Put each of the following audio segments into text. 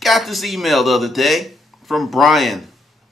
Got this email the other day from Brian.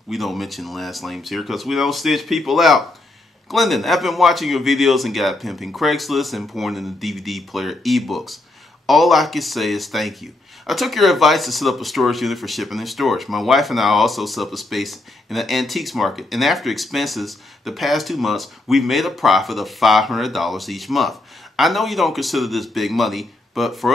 We don't mention last names here because we don't stitch people out. Glendon, I've been watching your videos and got pimping Craigslist and pouring in the DVD player ebooks. All I can say is thank you. I took your advice to set up a storage unit for shipping and storage. My wife and I also set up a space in the antiques market, and after expenses, the past two months, we've made a profit of $500 each month. I know you don't consider this big money, but for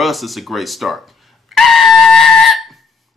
us, it's a great start.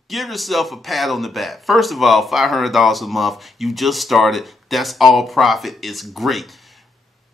Give yourself a pat on the back. First of all, $500 a month, you just started. That's all profit. It's great.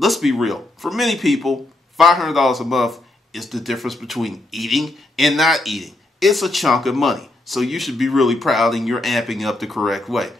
Let's be real. For many people, $500 a month is the difference between eating and not eating. It's a chunk of money. So you should be really proud and you're amping up the correct way.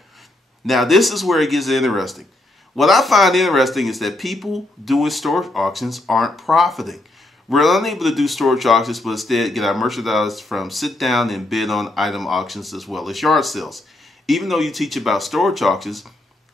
Now, this is where it gets interesting. What I find interesting is that people doing store auctions aren't profiting. We're unable to do storage auctions, but instead get our merchandise from sit down and bid on item auctions as well as yard sales. Even though you teach about storage auctions,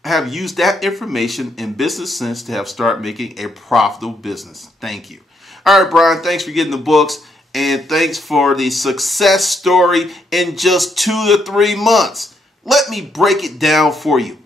I have used that information in business sense to have start making a profitable business. Thank you. All right, Brian, thanks for getting the books and thanks for the success story in just two to three months. Let me break it down for you.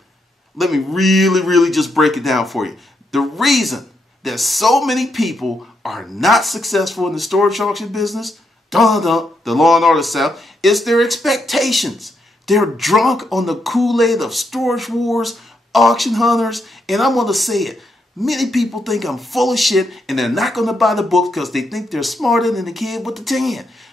Let me really, really just break it down for you. The reason that so many people are not successful in the storage auction business, dun, dun, the law and order south, is their expectations. They're drunk on the Kool-Aid of storage wars, auction hunters, and I'm going to say it. Many people think I'm full of shit and they're not going to buy the book because they think they're smarter than the kid with the tan.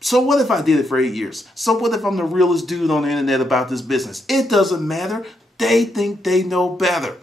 So what if I did it for eight years? So what if I'm the realest dude on the internet about this business? It doesn't matter. They think they know better.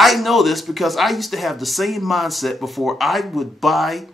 I know this because I used to have the same mindset before I would buy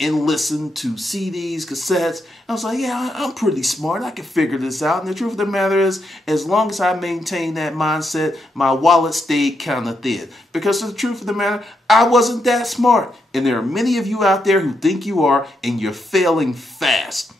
and listen to CDs, cassettes. I was like, yeah, I'm pretty smart. I can figure this out. And the truth of the matter is, as long as I maintain that mindset, my wallet stayed kind of thin. Because the truth of the matter, I wasn't that smart. And there are many of you out there who think you are, and you're failing fast.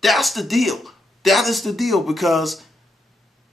That's the deal. That is the deal because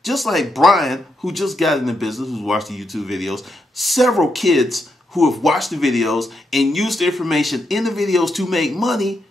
just like Brian, who just got in the business, who's watched the YouTube videos, several kids who have watched the videos and used the information in the videos to make money,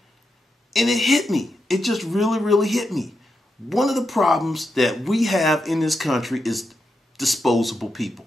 and it hit me. It just really, really hit me. One of the problems that we have in this country is disposable people.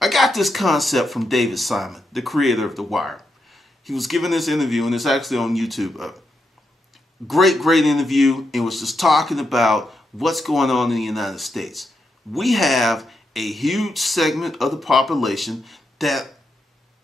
I got this concept from David Simon, the creator of The Wire. He was giving this interview, and it's actually on YouTube. Uh, great, great interview. It was just talking about what's going on in the United States. We have a huge segment of the population that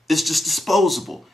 is just disposable.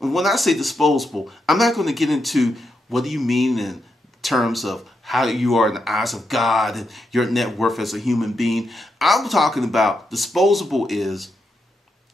And when I say disposable, I'm not going to get into what do you mean in terms of how you are in the eyes of God and your net worth as a human being. I'm talking about disposable is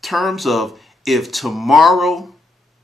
terms of if tomorrow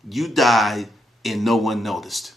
you died and no one noticed.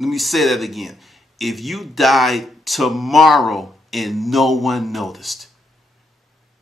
Let me say that again. If you died tomorrow and no one noticed,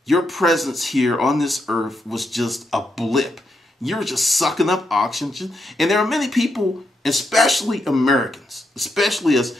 your presence here on this earth was just a blip. You're just sucking up oxygen. And there are many people, especially Americans, especially as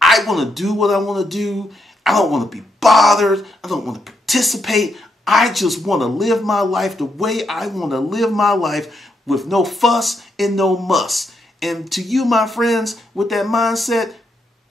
I want to do what I want to do. I don't want to be bothered. I don't want to participate. I just want to live my life the way I want to live my life with no fuss and no muss. And to you, my friends, with that mindset,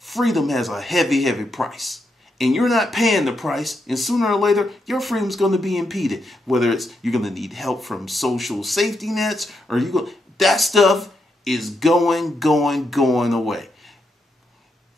freedom has a heavy, heavy price and you're not paying the price, and sooner or later, your freedom's going to be impeded. Whether it's you're going to need help from social safety nets, or you go, that stuff is going, going, going away.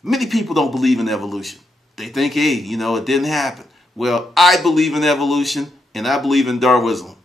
Many people don't believe in evolution. They think, hey, you know, it didn't happen. Well, I believe in evolution, and I believe in Darwinism.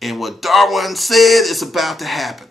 And what Darwin said is about to happen.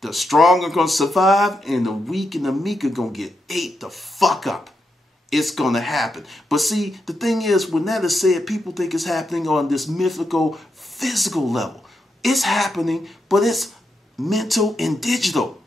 The strong are going to survive, and the weak and the meek are going to get ate the fuck up it's going to happen. But see, the thing is, when that is said, people think it's happening on this mythical, physical level. It's happening, but it's mental and digital.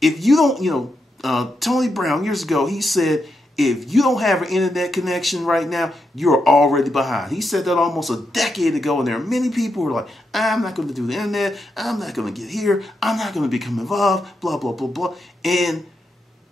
If you don't, you know, uh, Tony Brown years ago, he said, if you don't have an internet connection right now, you're already behind. He said that almost a decade ago, and there are many people who are like, I'm not going to do the internet. I'm not going to get here. I'm not going to become involved, blah, blah, blah, blah. And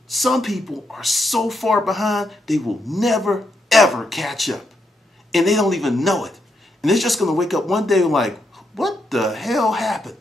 some people are so far behind, they will never, ever catch up. And they don't even know it. And they're just going to wake up one day like, what the hell happened?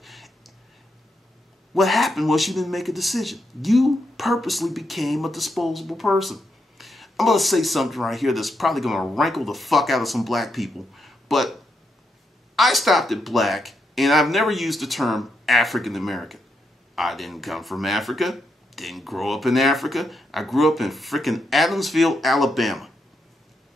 What happened was you didn't make a decision. You purposely became a disposable person. I'm going to say something right here that's probably going to rankle the fuck out of some black people, but I stopped at black and I've never used the term African American. I didn't come from Africa, didn't grow up in Africa. I grew up in freaking Adamsville, Alabama.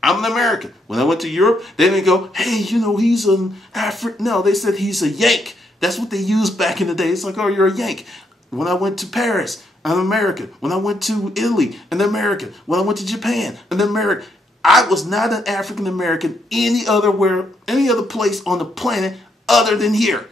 I'm an American. When I went to Europe, they didn't go, hey, you know, he's an African. No, they said he's a Yank. That's what they used back in the day. It's like, oh, you're a Yank. When I went to Paris, I'm American. When I went to Italy, an American. When I went to Japan, an American. I was not an African American any other where any other place on the planet other than here.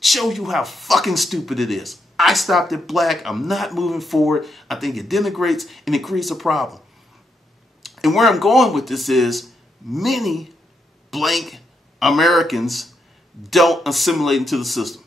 Show you how fucking stupid it is. I stopped at black. I'm not moving forward. I think it denigrates and it creates a problem. And where I'm going with this is many blank Americans don't assimilate into the system.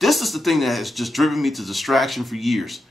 This is the thing that has just driven me to distraction for years.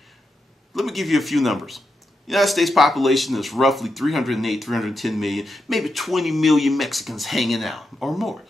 Let me give you a few numbers. The United States population is roughly 308, 310 million, maybe 20 million Mexicans hanging out or more.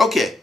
Okay,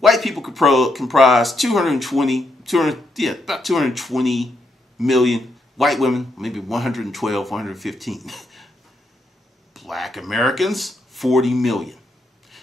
white people comprise 220, 200, yeah, about 220 million. White women, maybe 112, 115. black Americans, 40 million.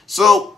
So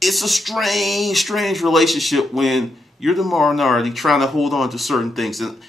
it's a strange, strange relationship when you're the minority trying to hold on to certain things. And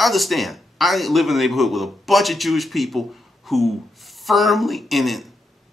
understand, I live in a neighborhood with a bunch of Jewish people who firmly and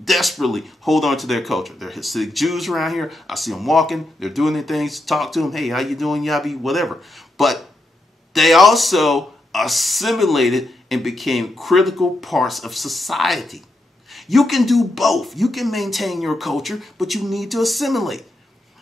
desperately hold on to their culture. They're Hasidic Jews around here. I see them walking. They're doing their things. Talk to them. Hey, how you doing, Yabi? Whatever. But they also assimilated and became critical parts of society. You can do both. You can maintain your culture, but you need to assimilate.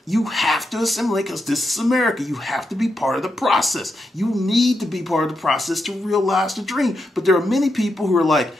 You have to assimilate because this is America. You have to be part of the process. You need to be part of the process to realize the dream. But there are many people who are like,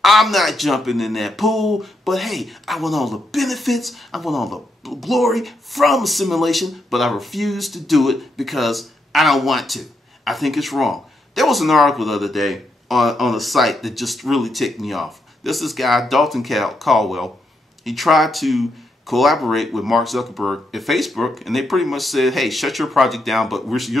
I'm not jumping in that pool, but hey, I want all the benefits, I want all the glory from assimilation, but I refuse to do it because I don't want to. I think it's wrong. There was an article the other day on, on a site that just really ticked me off. This is guy, Dalton Caldwell. He tried to collaborate with Mark Zuckerberg at Facebook, and they pretty much said, hey, shut your project down, but you're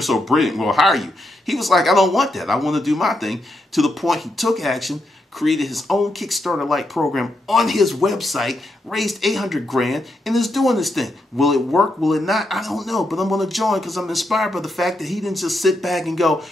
so brilliant, we'll hire you. He was like, I don't want that. I want to do my thing. To the point he took action, created his own Kickstarter-like program on his website, raised 800 grand, and is doing this thing. Will it work? Will it not? I don't know, but I'm going to join because I'm inspired by the fact that he didn't just sit back and go,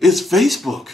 it's Facebook.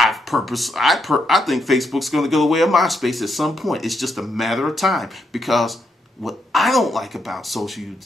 I've purpose. I per, I think Facebook's going to go the way of MySpace at some point. It's just a matter of time because what I don't like about social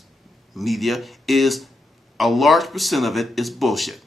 media is a large percent of it is bullshit.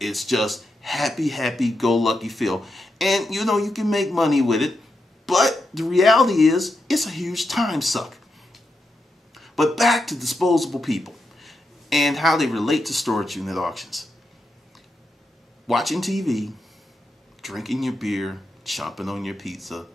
It's just happy, happy, go lucky feel, and you know you can make money with it, but the reality is it's a huge time suck. But back to disposable people and how they relate to storage unit auctions. Watching TV drinking your beer, chomping on your pizza.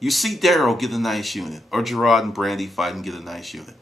You see Daryl get a nice unit, or Gerard and Brandy fight and get a nice unit.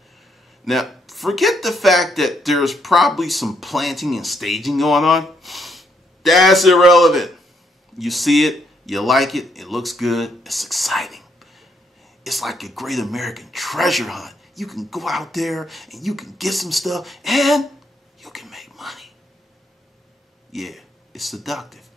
Now, forget the fact that there's probably some planting and staging going on. That's irrelevant. You see it, you like it, it looks good, it's exciting. It's like a great American treasure hunt. You can go out there and you can get some stuff and you can make money. Yeah, it's seductive.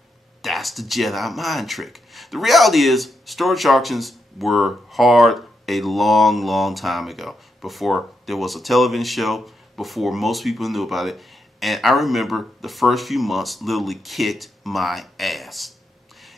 That's the Jedi mind trick. The reality is, storage auctions were hard a long, long time ago. Before there was a television show, before most people knew about it. And I remember the first few months literally kicked my ass.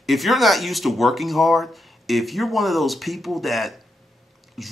If you're not used to working hard, if you're one of those people that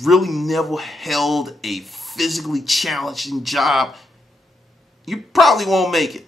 really never held a physically challenging job, you probably won't make it.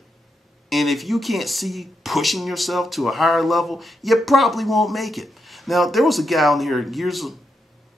And if you can't see pushing yourself to a higher level, you probably won't make it. Now, there was a guy on here years, a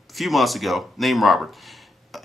few months ago named Robert.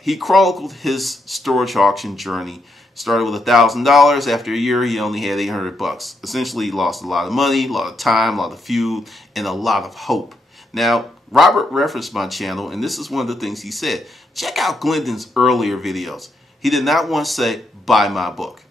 He chronicled his storage auction journey. Started with a thousand dollars. After a year, he only had 800 bucks. Essentially, he lost a lot of money, a lot of time, a lot of fuel, and a lot of hope. Now, Robert referenced my channel, and this is one of the things he said. Check out Glendon's earlier videos. He did not once say, buy my book.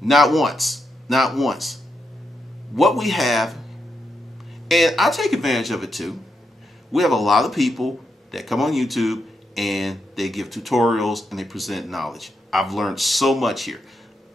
Not once. Not once. What we have, and I take advantage of it too, we have a lot of people that come on YouTube and they give tutorials and they present knowledge. I've learned so much here.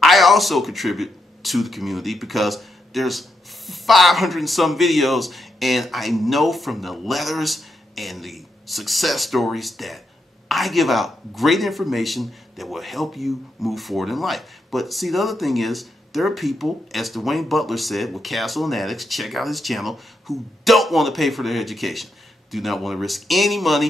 I also contribute to the community because there's 500 and some videos and I know from the letters and the success stories that I give out great information that will help you move forward in life. But see, the other thing is, there are people, as Dwayne Butler said with Castle and Addicts, check out his channel, who don't want to pay for their education, do not want to risk any money.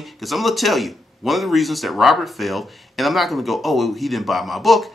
Because I'm going to tell you, one of the reasons that Robert failed, and I'm not going to go, oh, he didn't buy my book,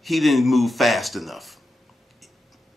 he didn't move fast enough.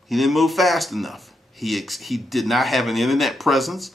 He didn't move fast enough. He, he did not have an internet presence.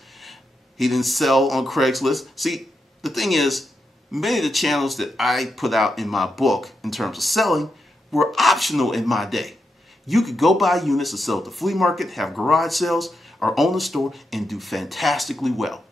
He didn't sell on Craigslist. See, the thing is, many of the channels that I put out in my book in terms of selling were optional in my day. You could go buy units to sell at the flea market, have garage sales, or own a store and do fantastically well.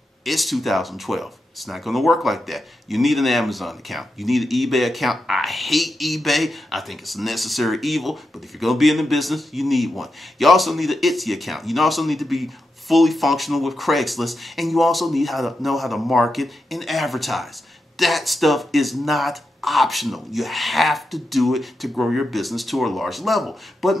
It's 2012. It's not going to work like that. You need an Amazon account. You need an eBay account. I hate eBay. I think it's a necessary evil. But if you're going to be in the business, you need one. You also need an Etsy account. You also need to be fully functional with Craigslist. And you also need how to know how to market and advertise. That stuff is not optional. You have to do it to grow your business to a large level. But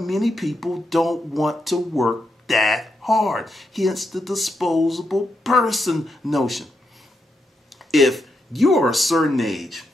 many people don't want to work that hard. Hence the disposable person notion if you are a certain age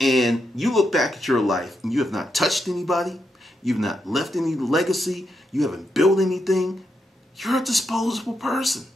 and you look back at your life and you have not touched anybody, you've not left any legacy, you haven't built anything, you're a disposable person.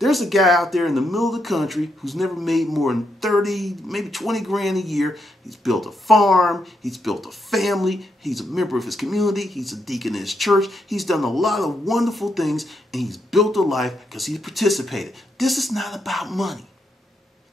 There's a guy out there in the middle of the country who's never made more than 30, maybe 20 grand a year. He's built a farm, he's built a family, he's a member of his community, he's a deacon in his church. He's done a lot of wonderful things and he's built a life because he's participated. This is not about money.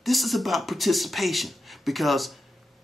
This is about participation because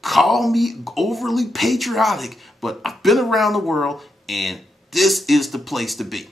call me overly patriotic, but I've been around the world and this is the place to be.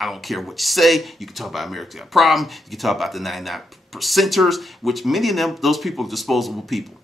I don't care what you say. You can talk about America's Got a Problem. You can talk about the 99 percenters, which many of them, those people are disposable people.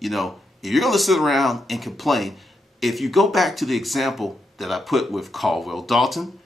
You know, if you're going to sit around and complain, if you go back to the example that I put with Caldwell Dalton,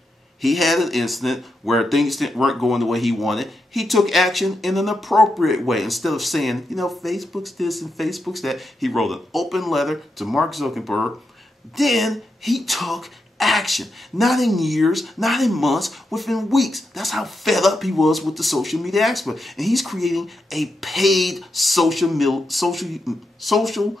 he had an incident where things weren't going the way he wanted. He took action in an appropriate way. Instead of saying, you know, Facebook's this and Facebook's that, he wrote an open letter to Mark Zuckerberg. Then he took action. Not in years, not in months, within weeks. That's how fed up he was with the social media expert. And he's creating a paid social, social, mm, social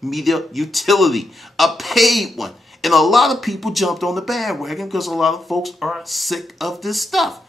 media utility, a paid one. And a lot of people jumped on the bandwagon because a lot of folks are sick of this stuff.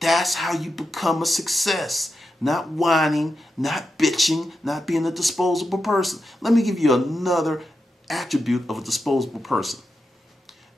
That's how you become a success. Not whining, not bitching, not being a disposable person. Let me give you another attribute of a disposable person.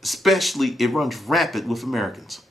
Especially, it runs rampant with Americans.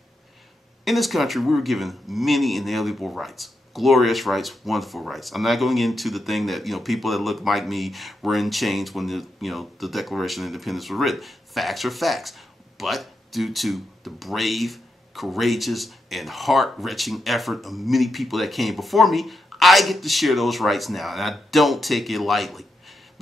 In this country, we were given many inalienable rights glorious rights, wonderful rights. I'm not going into the thing that, you know, people that look like me were in chains when the, you know, the Declaration of Independence was written. Facts are facts. But due to the brave, courageous, and heart-wrenching effort of many people that came before me, I get to share those rights now, and I don't take it lightly.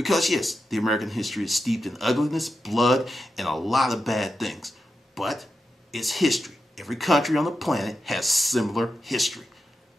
Because yes, the American history is steeped in ugliness, blood, and a lot of bad things. But it's history. Every country on the planet has similar history.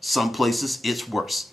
Some places it's worse.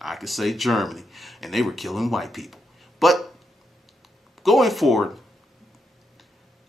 I could say Germany, and they were killing white people. But going forward,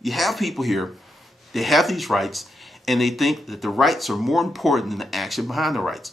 you have people here, they have these rights, and they think that the rights are more important than the action behind the rights.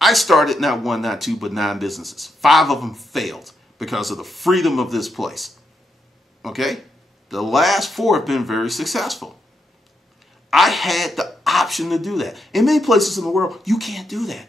I started not one, not two, but nine businesses. Five of them failed because of the freedom of this place. Okay? The last four have been very successful. I had the option to do that. In many places in the world, you can't do that.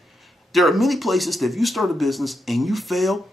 There are many places that if you start a business and you fail,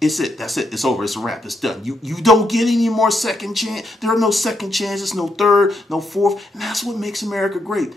it's it. That's it. It's over. It's a wrap. It's done. You you don't get any more second chance. There are no second chances, no third, no fourth. And that's what makes America great.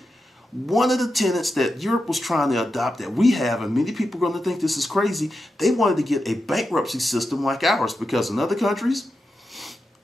One of the tenets that Europe was trying to adopt that we have, and many people are going to think this is crazy, they wanted to get a bankruptcy system like ours because in other countries,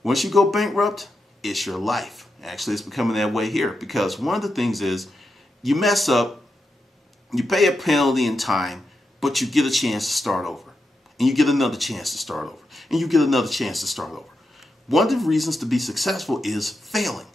once you go bankrupt, it's your life. Actually, it's becoming that way here because one of the things is you mess up, you pay a penalty in time, but you get a chance to start over. And you get another chance to start over. And you get another chance to start over. One of the reasons to be successful is failing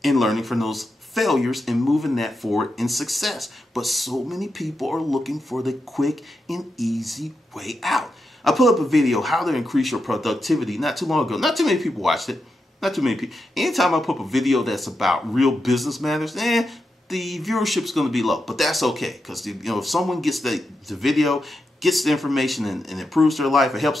and learning from those failures and moving that forward in success. But so many people are looking for the quick and easy way out. I put up a video how to increase your productivity not too long ago. Not too many people watched it. Not too many people. Anytime I put up a video that's about real business matters, eh, the viewership is going to be low. But that's okay because you know if someone gets the, the video, gets the information and, and improves their life, it helps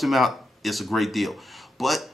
them out, it's a great deal. But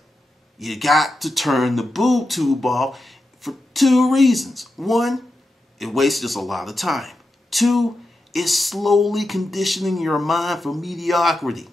you got to turn the boob tube off for two reasons. One, it wastes us a lot of time. Two, it's slowly conditioning your mind for mediocrity.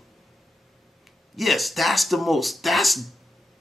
Yes, that's the most, that's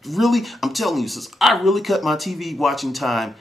really, I'm telling you, since I really cut my TV watching time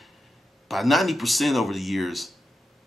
by 90% over the years,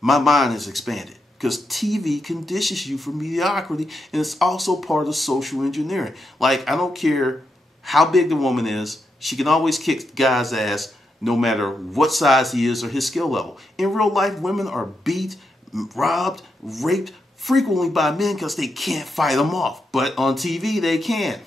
my mind has expanded because TV conditions you for mediocrity and it's also part of social engineering. Like, I don't care how big the woman is, she can always kick guy's ass no matter what size he is or his skill level. In real life, women are beat, robbed, raped frequently by men because they can't fight them off. But on TV, they can.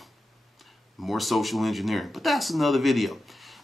More social engineering. But that's another video.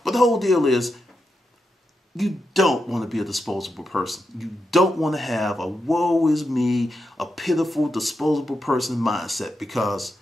But the whole deal is you don't want to be a disposable person. You don't want to have a woe is me, a pitiful, disposable person mindset because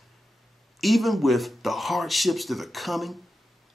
even with the hardships that are coming,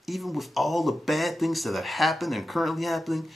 even with all the bad things that have happened and currently happening,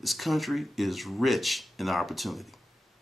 this country is rich in opportunity.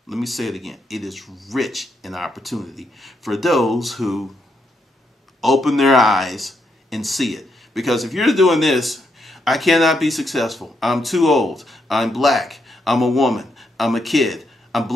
Let me say it again. It is rich in opportunity for those who open their eyes and see it. Because if you're doing this, I cannot be successful. I'm too old. I'm black. I'm a woman. I'm a kid. I'm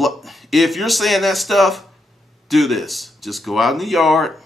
if you're saying that stuff, do this. Just go out in the yard,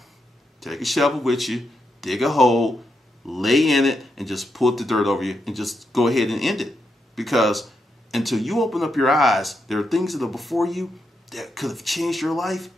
take a shovel with you, dig a hole, lay in it, and just put the dirt over you and just go ahead and end it. Because until you open up your eyes, there are things that are before you that could have changed your life.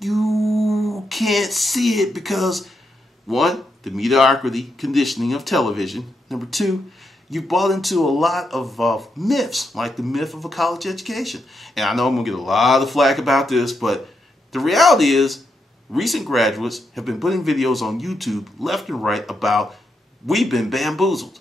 You can't see it because one, the mediocrity conditioning of television. Number two, you bought into a lot of uh, myths, like the myth of a college education. And I know I'm going to get a lot of flack about this, but the reality is recent graduates have been putting videos on YouTube left and right about we've been bamboozled.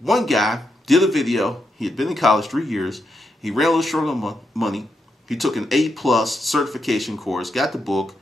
One guy did a video. He had been in college three years. He ran a little short on money. He took an A plus certification course, got the book,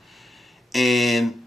and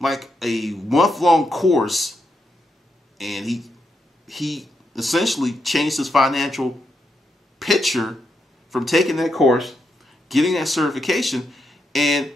like a month long course, and he he essentially changed his financial picture from taking that course, getting that certification, and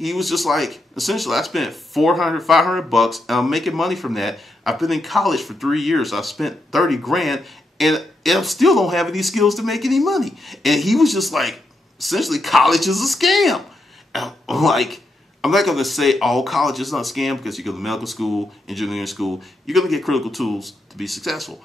he was just like, essentially, I spent 400, 500 bucks, and I'm making money from that. I've been in college for three years. I spent 30 grand, and, I still don't have any skills to make any money. And he was just like, essentially, college is a scam. And I'm like, I'm not going to say all college is not a scam because you go to medical school, engineering school, you're going to get critical tools to be successful.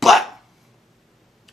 But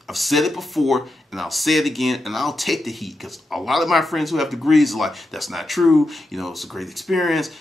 I've said it before and I'll say it again and I'll take the heat because a lot of my friends who have degrees are like, that's not true. You know, it's a great experience.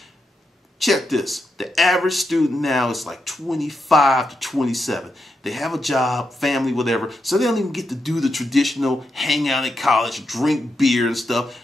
Check this. The average student now is like 25 to 27. They have a job, family, whatever. So they don't even get to do the traditional hang out in college, drink beer and stuff.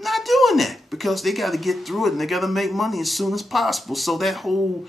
Not doing that because they got to get through it and they got to make money as soon as possible. So that whole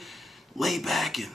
lay back and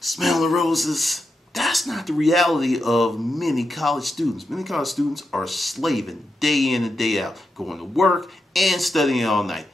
smell the roses, that's not the reality of many college students. Many college students are slaving day in and day out, going to work and studying all night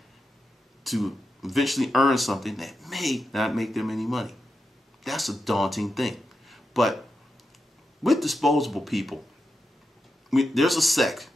to eventually earn something that may not make them any money. That's a daunting thing. But with disposable people, there's a sect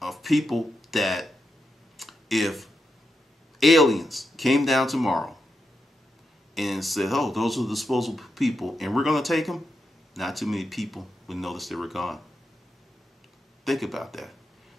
of people that if aliens came down tomorrow and said, oh, those are disposable people and we're going to take them, not too many people would notice they were gone. Think about that.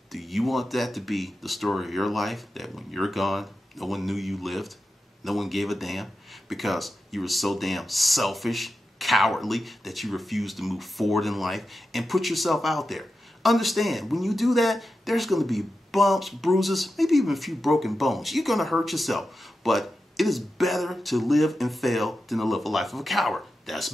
Do you want that to be the story of your life? That when you're gone, no one knew you lived? No one gave a damn? Because you were so damn selfish, cowardly, that you refused to move forward in life and put yourself out there. Understand, when you do that, there's going to be bumps, bruises, maybe even a few broken bones. You're going to hurt yourself. But it is better to live and fail than to live a life of a coward. That's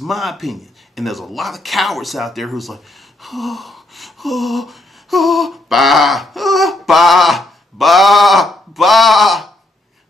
my opinion. And there's a lot of cowards out there who's like, oh, oh, oh, bah, oh, bah, bah, bah,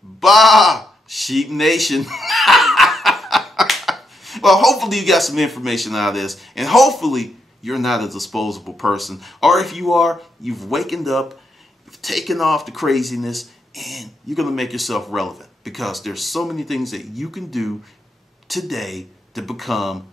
bah, Sheep Nation. well, hopefully you got some information out of this. And hopefully you're not a disposable person. Or if you are, you've wakened up, you've taken off the craziness, and you're going to make yourself relevant because there's so many things that you can do today to become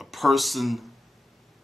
a person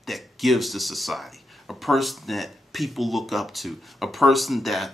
that gives to society, a person that people look up to, a person that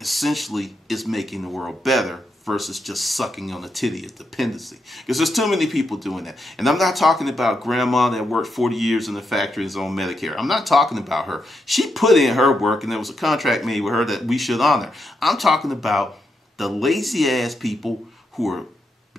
essentially is making the world better versus just sucking on the titty of dependency. Because there's too many people doing that. And I'm not talking about grandma that worked 40 years in the factory on Medicare. I'm not talking about her. She put in her work and there was a contract made with her that we should honor. I'm talking about the lazy ass people who are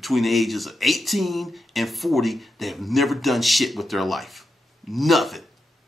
between the ages of 18 and 40 that have never done shit with their life. Nothing.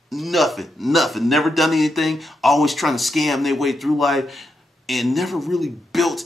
Nothing. Nothing. Never done anything. Always trying to scam their way through life and never really built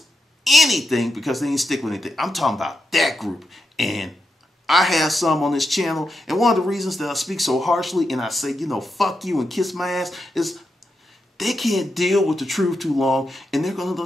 anything because they didn't stick with anything. I'm talking about that group. And I have some on this channel. And one of the reasons that I speak so harshly and I say, you know, fuck you and kiss my ass is they can't deal with the truth too long and they're going to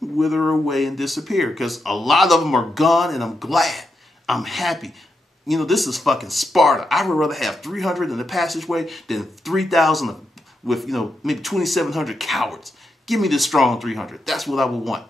wither away and disappear because a lot of them are gone and I'm glad. I'm happy. You know, this is fucking Sparta. I would rather have 300 in the passageway than 3,000 with, you know, maybe 2,700 cowards. Give me this strong 300. That's what I would want.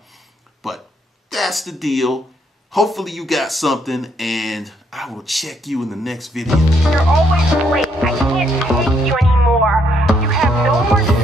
But that's the deal. Hopefully you got something and I will check you in the next video. You're always late. I can't take you anymore. You have no more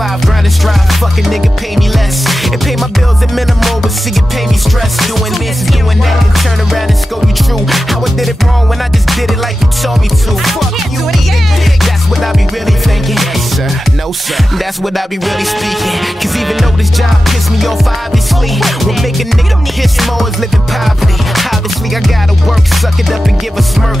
Five, grind and strive. Fucking nigga pay me less. It pay my bills at minimal, but see it pay me stress. Doing this, doing that, and turn around and scold you true. How I did it wrong when I just did it like you told me to. Fuck you, eat a dick. That's what I be really thinking. Yes, sir. No, sir. That's what I be really speaking. Cause even though this job pissed me off, obviously, what make a nigga piss more is living poverty. Obviously, I gotta work, suck it up and give a smirk,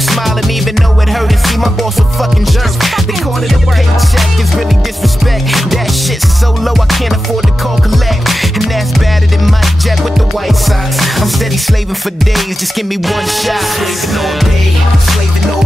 smiling even though it hurt. And see my boss a fucking jerk. They call it a paycheck, it's really so low, I can't afford to call collect. And that's better than Mike Jack with the White Sox. I'm steady slaving for days, just give me one shot. Slaving all day, slaving all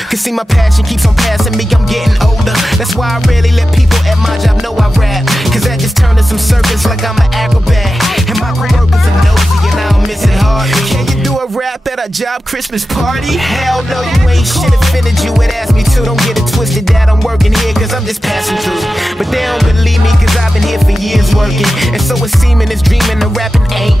see my passion keeps on passing me, I'm getting older. That's why I rarely let people at my job know I rap. Cause that just turned to some circus like I'm an acrobat. And my coworkers are nosy and I don't miss it hardly. Can you do a rap at a job Christmas party? Hell no, you ain't shit offended you would ask me to. Don't get it twisted that I'm working here cause I'm just passing through. But they don't believe me cause I've been here for years working. And so it's seeming it's dreaming the rapping ain't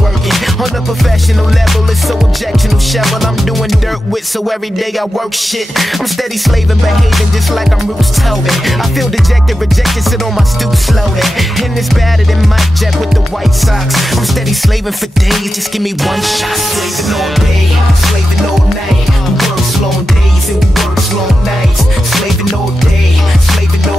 working. On a professional level, it's so objectionable shovel. I'm doing dirt with, so every day I work shit. I'm steady slaving, behaving just like I'm Roots Tobin. I feel dejected, rejected, sit on my stoop slowly. And it's better than Mike Jack with the White socks. I'm steady slaving for days, just give me one shot.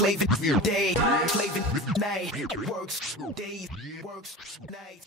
Slaving day, slaving night, works. Days, works. Night.